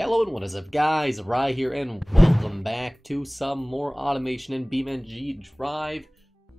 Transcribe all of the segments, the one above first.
Hello and what is up guys, Rai here and welcome back to some more automation in BeamNG Drive.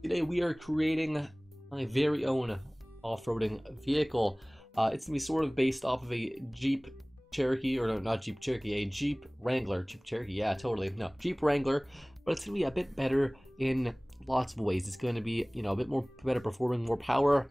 Today we are creating my very own off-roading vehicle. Uh, it's going to be sort of based off of a Jeep Cherokee, or no, not Jeep Cherokee, a Jeep Wrangler. Jeep Cherokee, yeah, totally. No, Jeep Wrangler, but it's going to be a bit better in lots of ways. It's going to be, you know, a bit more better performing, more power,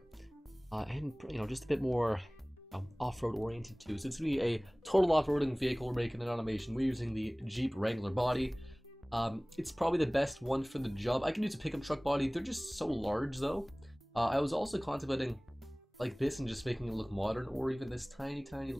uh, and, you know, just a bit more um, off-road oriented too. So it's going to be a total off-roading vehicle we're making an automation. We're using the Jeep Wrangler body. Um, it's probably the best one for the job. I can use a pickup truck body. They're just so large though. Uh, I was also contemplating like this and just making it look modern or even this tiny, tiny,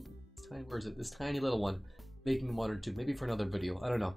tiny, where is it? This tiny little one, making it modern too. Maybe for another video. I don't know.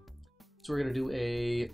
So we're going to do a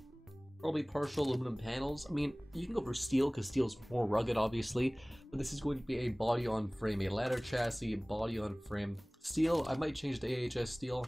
probably partial aluminum panels. I mean, you can go for steel because steel's more rugged, obviously. But this is going to be a body on frame, a ladder chassis, body on frame. Steel, I might change to AHS steel.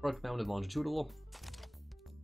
Front mounted longitudinal.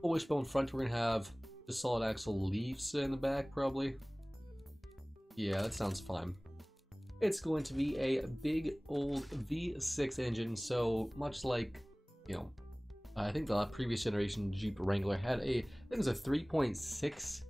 Full wishbone front, we're going to have the solid axle leaves in the back, probably. Yeah, that sounds fine. It's going to be a big old V6 engine, so much like, you know, I think the previous generation Jeep Wrangler had a, I think it was a 3.6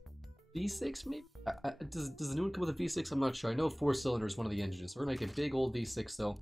V6 maybe? I, does, does the new one come with a V6? I'm not sure. I know four cylinders, one of the engines. We're gonna make a big old V6 though.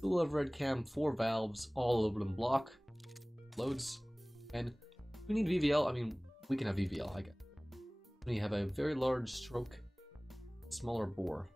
Full of red cam, four valves, all aluminum block. Loads. And we need VVL. I mean, we can have VVL, I guess. We have a very large stroke, smaller bore.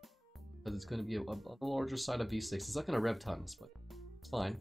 Because it's going to be a, a, larger side of V6. It's not going to rev tons, but it's fine.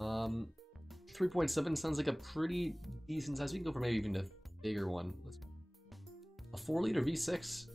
Um, 3.7 sounds like a pretty decent size. We can go for maybe even a bigger one. Let's a 4 liter V6?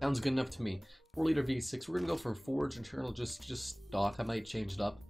Sounds good enough to me. 4 liter V6. We're gonna go for forged internal, just just stock. I might change it up.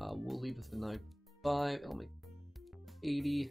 Uh, we'll leave it at 95. I'll make 80.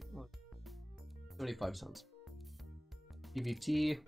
75 sounds. PVT.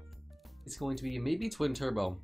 It's going to be maybe twin turbo.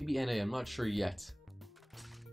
Maybe NA, I'm not sure yet.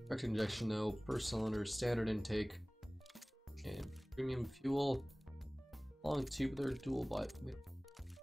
Direct injection though, per cylinder, standard intake, premium fuel. Long tube, tubular dual but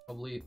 probably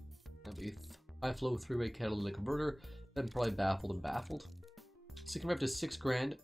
have a high flow three-way catalytic converter, then probably baffled and baffled. So can up to six grand.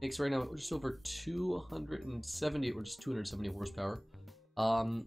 Makes right now just over 270 or just 270 horsepower. Um,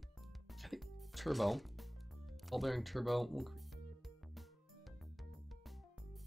I think turbo, ball bearing turbo.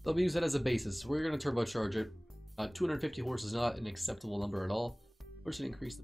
They'll be use that as a basis. We're going to turbocharge it. Uh, 250 horse is not an acceptable number at all. We're just going to increase the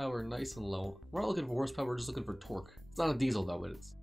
power nice and low. We're not looking for horsepower, we're just looking for torque. It's not a diesel though, but it's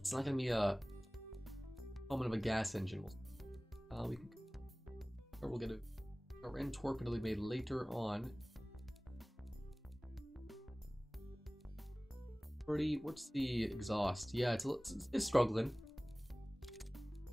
It's not to be a moment of a gas engine. Uh, we can, or we'll get a, our end torque will be made later on. Pretty. What's the exhaust? Yeah, it's it's, it's struggling.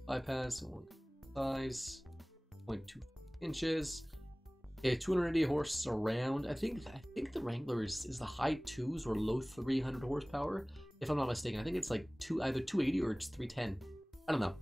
Bypass size 0.2 inches. Okay, 280 horse around. I think I think the Wrangler is, is the high twos or low 300 horsepower if I'm not mistaken. I think it's like two either 280 or it's 310. I don't know.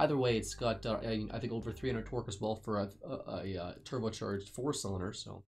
Either way, it's got uh, I think over 300 torque as well for a, a, a, a turbocharged four cylinder. So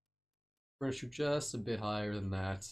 we're gonna shoot just a bit higher than that.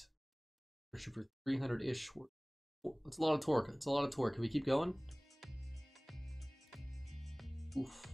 We're shoot for 300 ish. It's a lot of torque. It's a lot of torque. Can we keep going? Oof.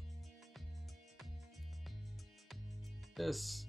This.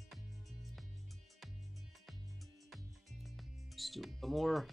Let's do a more.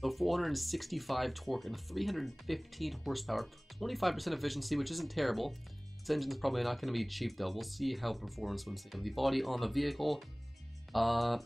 So 465 torque and 315 horsepower, 25% efficiency, which isn't terrible. This engine's probably not going to be cheap though. We'll see how performance wins of the body on the vehicle. Uh,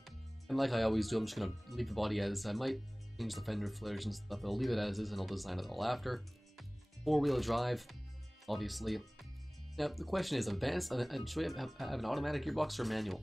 and like I always do, I'm just going to leave the body as I might change the fender flares and stuff. I'll leave it as is and I'll design it all after. Four-wheel drive, obviously. Now the question is, advanced uh, should we have, have, an automatic gearbox or manual?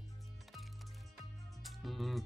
Mm,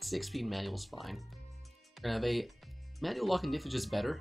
six-speed manual is fine. We're gonna have a manual locking diff is just better.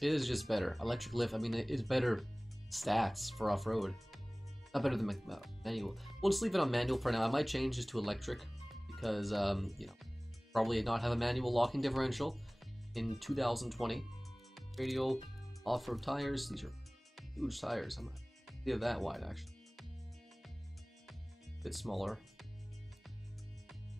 It is just better. Electric lift, I mean, it's better stats for off-road. Not better than uh, manual. We'll just leave it on manual for now. I might change this to electric because, um, you know, probably not have a manual locking differential in 2020. Radial off-road tires. These are huge tires. I'm not that wide actually. A bit smaller.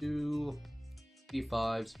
two 85s,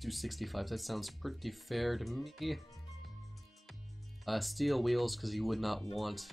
two 65s. That sounds pretty fair to me. Uh, steel wheels because you would not want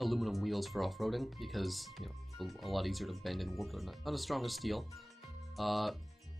aluminum wheels for off-roading because you know a lot easier to bend and warp. They're not, not as strong as steel. Uh,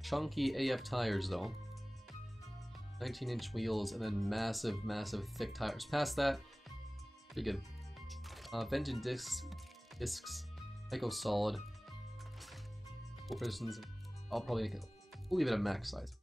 chunky AF tires though. 19 inch wheels and then massive, massive thick tires. Past that, pretty good. Uh, vented discs, discs, Echo Solid, four pistons. I'll probably make it. We'll leave it at max size.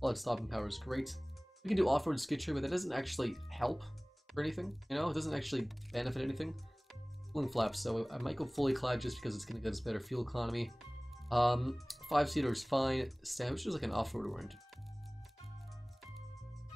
All that stopping power is great. We can do off-road skid but that doesn't actually help or anything. You know, it doesn't actually benefit anything. Cooling flaps, so I might go fully clad just because it's going to get us better fuel economy. Um, five-seater is fine. Sandwich is like an off-road orange.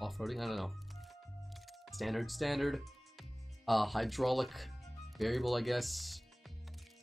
Off-roading? I don't know. Standard, standard. Uh, hydraulic, variable, I guess.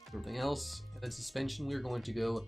Everything else. And then suspension, we're going to go...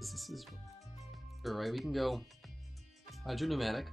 This is... Sure, right? We can go hydro pneumatic,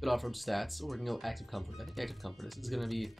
good off-road stats, or we can go active comfort. I think active comfort is, is going to be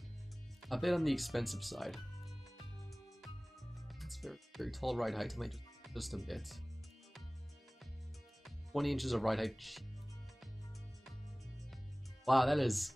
a bit on the expensive side. It's very, very tall ride height, I might just, just a bit. 20 inches of ride height. Wow, that is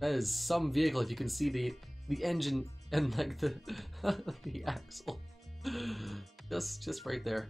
that is some vehicle if you can see the the engine and like the the axle. just just right there.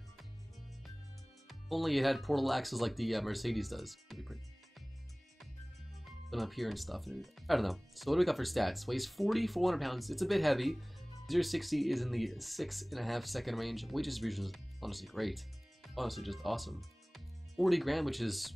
Only it had portal axles like the uh, Mercedes does. Be pretty. But up here and stuff. I don't know. So what do we got for stats? Weighs 40, 400 pounds. It's a bit heavy. 0 60 is in the six and a half second range. Weight distribution is honestly great. Honestly, just awesome. 40 grand, which is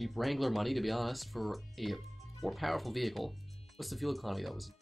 cheap Wrangler money, to be honest, for a more powerful vehicle. What's the fuel economy that was?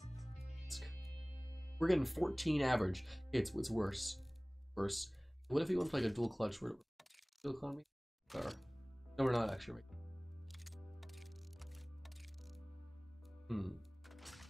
We're getting 14 average. It's it's worse. Worse. What if we went for like a dual clutch? Where fuel economy? Or, no, we're not actually. Hmm.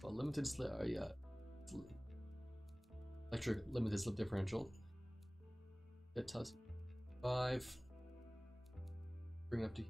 Well, limited slip. Uh, yeah. Electric limited slip differential. Get tough. Five. Bring it up to.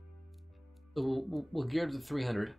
So we'll, we'll, we'll gear to 300.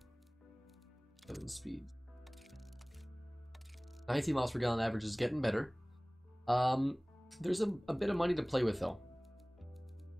Seven speed. 19 miles per gallon average is getting better. Um, there's a, a bit of money to play with though.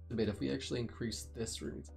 A bit if we actually increase this route.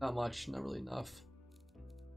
Not much, not really enough.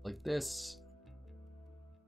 Like this.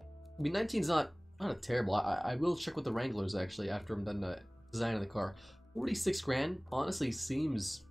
I mean, 19's not not a terrible. I, I will check with the Wranglers actually after I'm done the design of the car. 46 grand honestly seems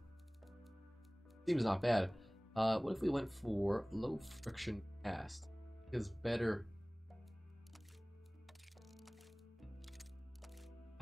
seems not bad. Uh, what if we went for low friction cast? Is better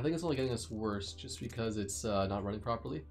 I think it's only getting us worse just because it's uh, not running properly.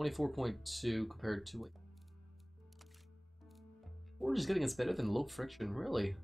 24.2 compared to... We're just getting us better than low friction, really.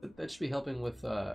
That, should be helping with... Uh,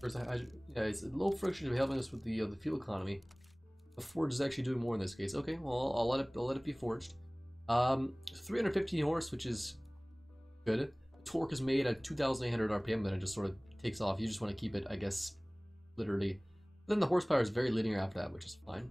first, I, yeah, it's low friction be helping us with the uh, the fuel economy. The forge is actually doing more in this case. Okay, well, I'll, I'll let it I'll let it be forged. Um, 315 horse, which is good. Torque is made at 2,800 RPM, then it just sort of takes off. You just want to keep it, I guess, literally. Then the horsepower is very linear after that, which is fine.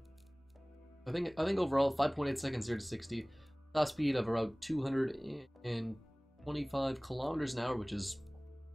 I think I think overall 5.8 seconds 0 to 60, top speed of around 225 kilometers an hour, which is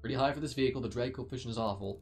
pretty high for this vehicle. The drag coefficient is awful.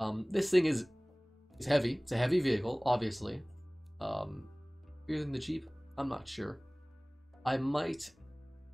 Um, this thing is is heavy. It's a heavy vehicle, obviously. Um, bigger than the Jeep? I'm not sure. I might,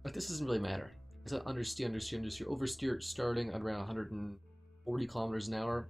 but this doesn't really matter. It's an understeer, understeer, understeer. Oversteer starting at around 140 kilometers an hour.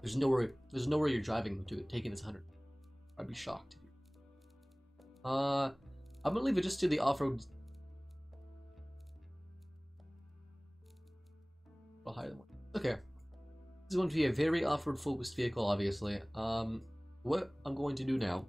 There's nowhere. There's nowhere you're driving to taking this 100. I'd be shocked. Uh, I'm gonna leave it just to the off-road. Higher than one. Okay. This is going to be a very off-road focused vehicle, obviously. Um, what I'm going to do now,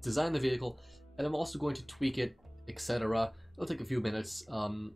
design the vehicle, and I'm also going to tweak it, etc. It'll take a few minutes. Um,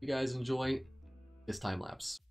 you guys enjoy this time lapse.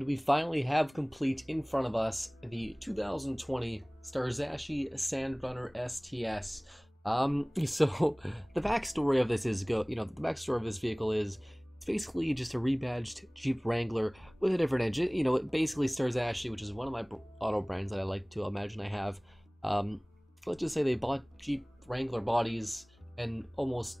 Finally have complete in front of us the 2020 Starzashi Sandrunner STS. Um, so the backstory of this is go, you know, the backstory of this vehicle is it's basically just a rebadged Jeep Wrangler with a different engine. You know, it basically Starzashi, which is one of my auto brands that I like to imagine I have. Um, let's just say they bought Jeep Wrangler bodies and almost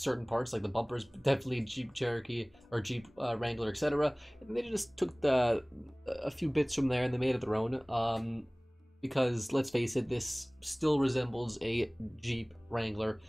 certain parts like the bumpers definitely jeep cherokee or jeep uh, wrangler etc and they just took the a few bits from there and they made it their own um because let's face it this still resembles a jeep wrangler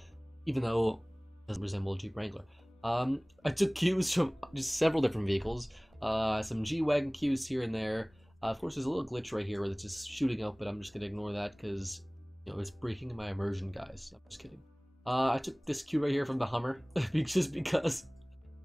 even though it doesn't resemble a jeep wrangler. Um i took cues from just several different vehicles uh some g-wagon cues here and there. Uh, of course there's a little glitch right here where it's just shooting up but i'm just gonna ignore that because you know it's breaking my immersion guys. I'm just kidding uh, I took this cue right here from the Hummer, just because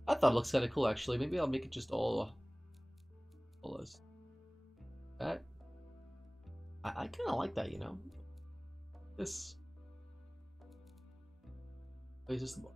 I thought it looks kind of cool actually. Maybe I'll make it just all, all this. That, I, I kind of like that, you know. This. Wait, is this the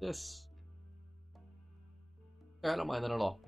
This. I don't mind that at all.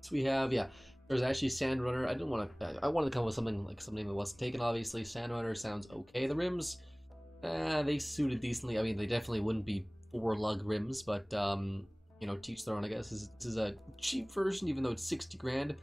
So we have, yeah, there's actually Sandrunner. I didn't want to, I wanted to come up with something like something that wasn't taken, obviously. Sandrunner sounds okay. The rims, uh, they suited decently. I mean, they definitely wouldn't be four lug rims, but um, you know, teach their own. I guess this is, this is a cheap version, even though it's sixty grand,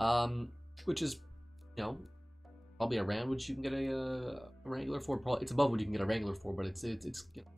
um, which is, you know, probably around what you can get a, uh, a Wrangler for. Probably it's above what you can get a Wrangler for, but it's it's, it's you know,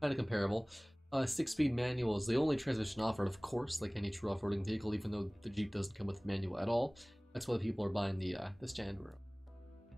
kind of comparable. Uh, six-speed manual is the only transmission offered, of course, like any true off-roading vehicle, even though the Jeep doesn't come with manual at all. That's why people are buying the uh, the standard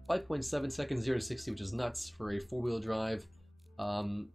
5.7 seconds 0 to 60, which is nuts for a four-wheel drive. Um,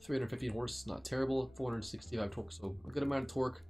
315 horse, not terrible. 465 torque, so a good amount of torque.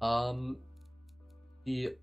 Um, the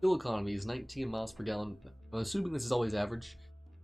fuel economy is 19 miles per gallon. I'm assuming this is always average,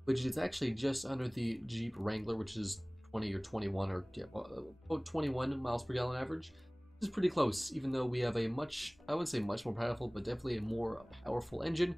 which is actually just under the Jeep Wrangler, which is 20 or 21 or yeah, about 21 miles per gallon average. This is pretty close, even though we have a much, I wouldn't say much more powerful, but definitely a more powerful engine.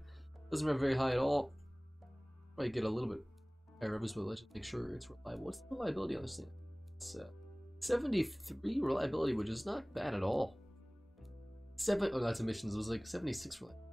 Doesn't rev very high at all probably get a little bit higher revs, but let's make sure it's reliable. What's the reliability on this thing? It's uh, 73 reliability, which is not bad at all. Seven, oh, that's emissions. It was like 76 reliability.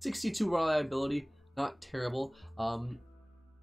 62 reliability, not terrible. Um,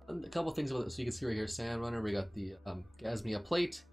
a couple things about. So you can see right here, Sandrunner. We got the um, Gasmea plate.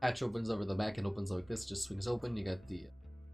Hatch opens over the back and opens like this. Just swings open. You got the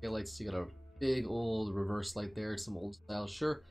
tail lights. You got a big old reverse light there. Some old style. Sure.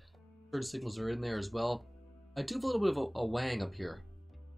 Turn signals are in there as well. I do have a little bit of a, a wang up here.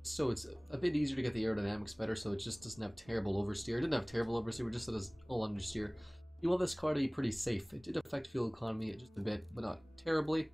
So it's a bit easier to get the aerodynamics better, so it just doesn't have terrible oversteer. It didn't have terrible oversteer, just has all understeer. You want this car to be pretty safe. It did affect fuel economy just a bit, but not terribly.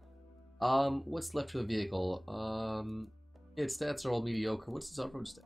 Um, what's left for the vehicle? Um, its stats are all mediocre. What's its off-road stat?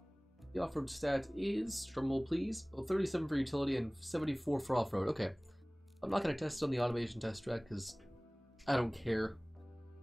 The off-road stat is, drumroll please, well, 37 for utility and 74 for off-road. Okay. I'm not going to test it on the automation test track because I don't care.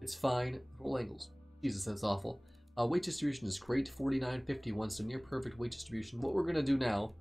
It's fine. Roll angles. Jesus, that's awful. Uh, weight distribution is great, 49.51, so near perfect weight distribution. What we're going to do now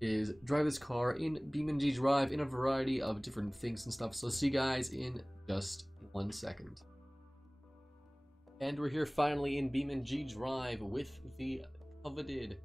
is drive this car in BeamNG Drive in a variety of different things and stuff. So see you guys in just one second. And we're here finally in BeamNG Drive with the coveted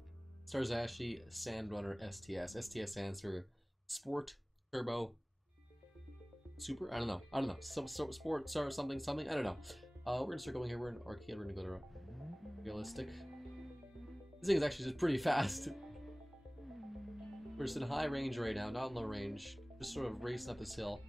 Starzashi Sandrunner STS. STS stands for Sport Turbo Super. I don't know. I don't know. Some so, sport or something something. I don't know. Uh, we're gonna start going here. We're in arcade. We're gonna go to realistic. This thing is actually just pretty fast. We're just in high range right now, not in low range. Just sort of racing up this hill.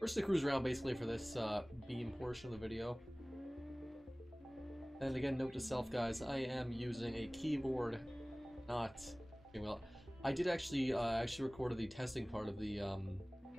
We're just gonna cruise around basically for this uh, beam portion of the video. And again, note to self, guys, I am using a keyboard, not well. I did actually uh, actually recorded the testing part of the um,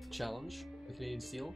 challenge, the Canadian Steel.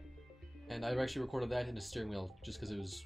And I've actually recorded that in a steering wheel just because it was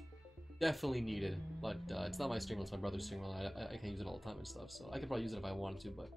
definitely needed. But uh, it's not my steering wheel, it's my brother's steering wheel. I, I can use it all the time and stuff. So I could probably use it if I wanted to, but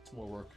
it's more work.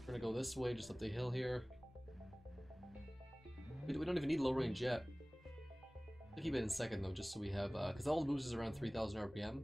We're gonna go this way, just up the hill here. We, we don't even need low range yet. I'll keep it in second though, just so we have, because uh, all the boost is around 3,000 RPM.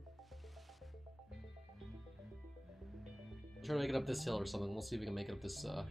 Try to make it up this hill or something. We'll see if we can make it up this, uh,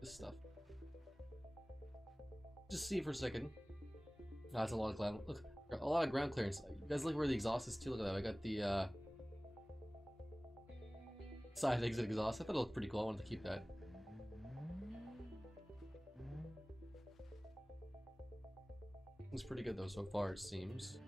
this stuff just see for a second. Oh, that's a lot of ground. Look, a lot of ground clearance. You guys look where the exhaust is too. Look at that. I got the uh, side exit exhaust. I thought it looked pretty cool. I wanted to keep that. It's pretty good though so far. It seems.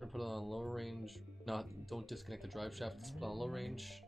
Put it on low range. Not. Don't disconnect the drive shaft. Let's put it on low range.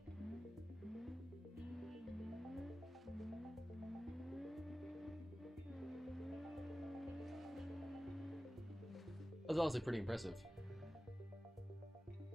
Was honestly pretty impressive.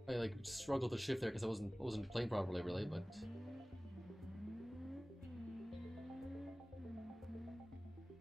I like struggled to shift there because I wasn't wasn't playing properly really, but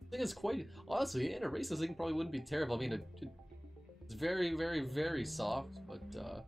I think it's quite honestly in a race. This thing probably wouldn't be terrible. I mean, it, it, it's very, very, very soft, but uh,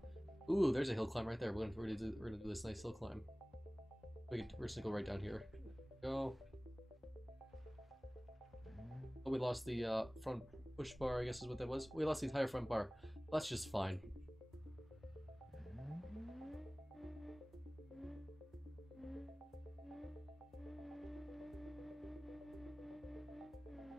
ooh, there's a hill climb right there. We're gonna we're gonna do, we're gonna do this nice hill climb. We can, we're just gonna go right down here. Go. Oh, we lost the uh, front push bar. I guess is what that was. We lost the entire front bar. That's just fine.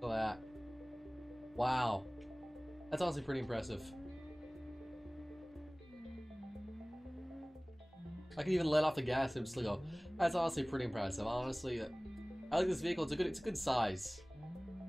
Look at that. Wow. That's honestly pretty impressive. I can even let off the gas and just go. That's honestly pretty impressive. Honestly, I like this vehicle. It's a good. It's a good size.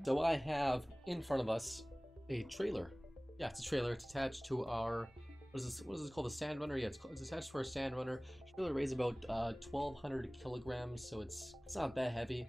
So I have in front of us a trailer. Yeah, it's a trailer. It's attached to our. What is this? What is this called? The sand runner? Yeah, it's, it's attached to our sand runner. Trailer weighs about uh, 1,200 kilograms, so it's it's not that heavy.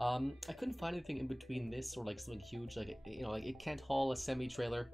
Um, I couldn't find anything in between this or like something huge. Like you know, like it can't haul a semi trailer,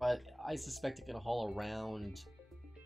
but I suspect it can haul around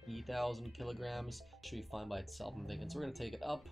3,000 kilograms. Should be fine by itself. I'm thinking. So we're gonna take it up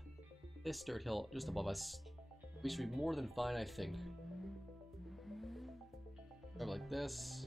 this dirt hill just above us. We should be more than fine, I think. Like this.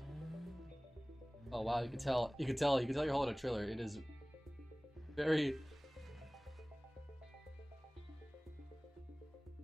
Oh wow, you can tell. You can tell. You can tell you're holding a trailer. It is very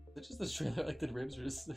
Is it just this trailer like the ribs are just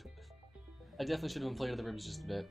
I definitely should have inflated the ribs just a bit.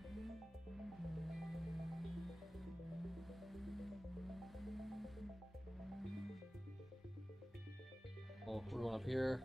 Oh, we're going up here.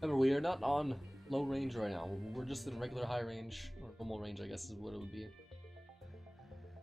Remember, we are not on low range right now. We're just in regular high range, or normal range, I guess is what it would be.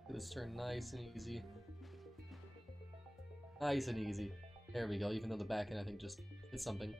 This turn nice and easy. Nice and easy. There we go, even though the back end I think just hit something.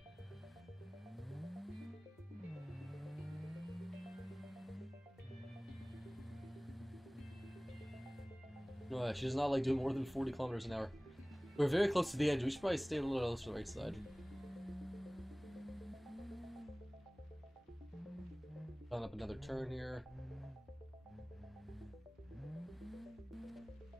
No, she does not like doing more than 40 kilometers an hour. We're very close to the edge. We should probably stay a little closer to the right side. Another turn here.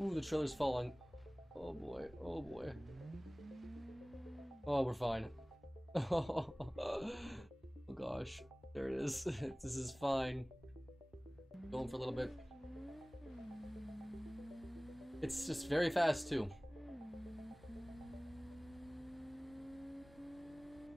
Ooh, the trailer's falling. Oh boy, oh boy. Oh, we're fine. oh gosh, there it is. this is fine. Going for a little bit. It's just very fast too.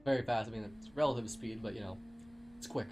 Very fast. I mean, it's relative speed, but you know, it's quick.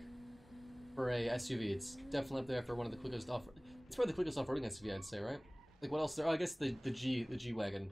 For a SUV, it's definitely up there for one of the quickest off. It's probably the quickest off-roading SUV, I'd say, right? Like what else? There? Oh, I guess the the G the G wagon,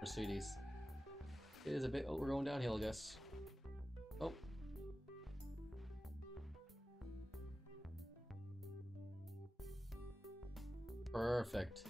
Mercedes. It is a bit. Oh, we're going downhill, I guess. Oh. Perfect.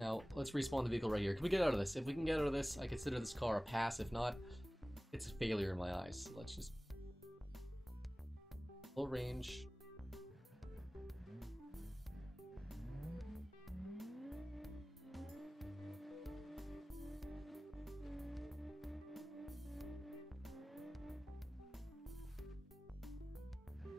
Now, let's respawn the vehicle right here. Can we get out of this? If we can get out of this, I consider this car a pass. If not, it's a failure in my eyes. Let's just... Full range.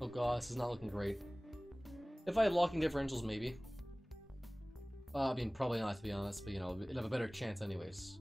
Oh god, this is not looking great. If I had locking differentials, maybe. Uh, I mean, probably not, to be honest, but, you know, it'd have a better chance anyways.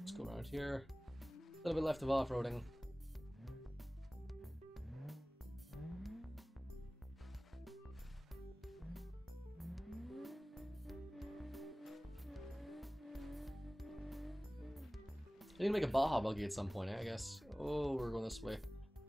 Let's go around here. A little bit left of off-roading. I need to make a Baja buggy at some point, eh, I guess. Oh, we're going this way.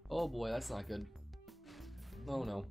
Oh boy, that's not good. Oh no.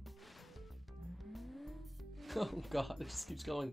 Oh god, it just keeps going.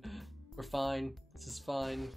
We're fine. This is fine.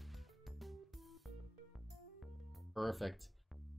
Perfect.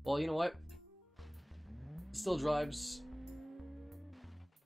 Well, you know what? Still drives.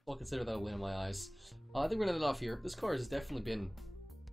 I'll consider that a win in my eyes. Uh, I think we're gonna end it off here. This car has definitely been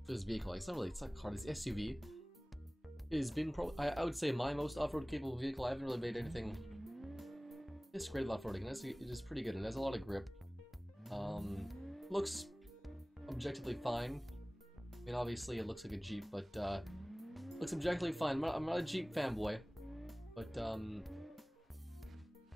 this vehicle. It's not really, it's not a car, this SUV has been probably, I, I would say my most off-road capable vehicle. I haven't really made anything this great of off-roading. It is pretty good. It has a lot of grip. Um, looks objectively fine. I mean, obviously it looks like a Jeep, but uh, looks objectively fine. I'm not, I'm not a Jeep fanboy, but um,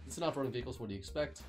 it's an off-roading vehicle, so what do you expect?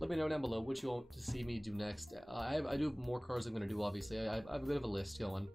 Let me know down below what you want to see me do next. Uh, I, have, I do have more cars I'm going to do, obviously. I, I, have a bit of a list going.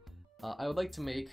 Uh, I would like to make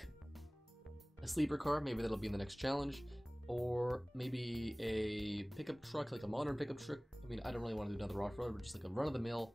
a sleeper car, maybe that'll be in the next challenge, or maybe a pickup truck, like a modern pickup truck. I mean, I don't really want to do another off-road, but just like a run-of-the-mill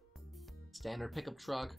standard pickup truck,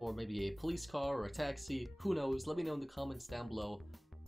or maybe a police car or a taxi. Who knows? Let me know in the comments down below.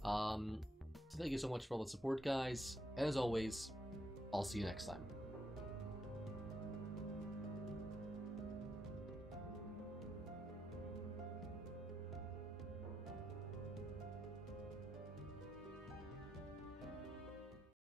Um, so thank you so much for all the support, guys. And as always, I'll see you next time.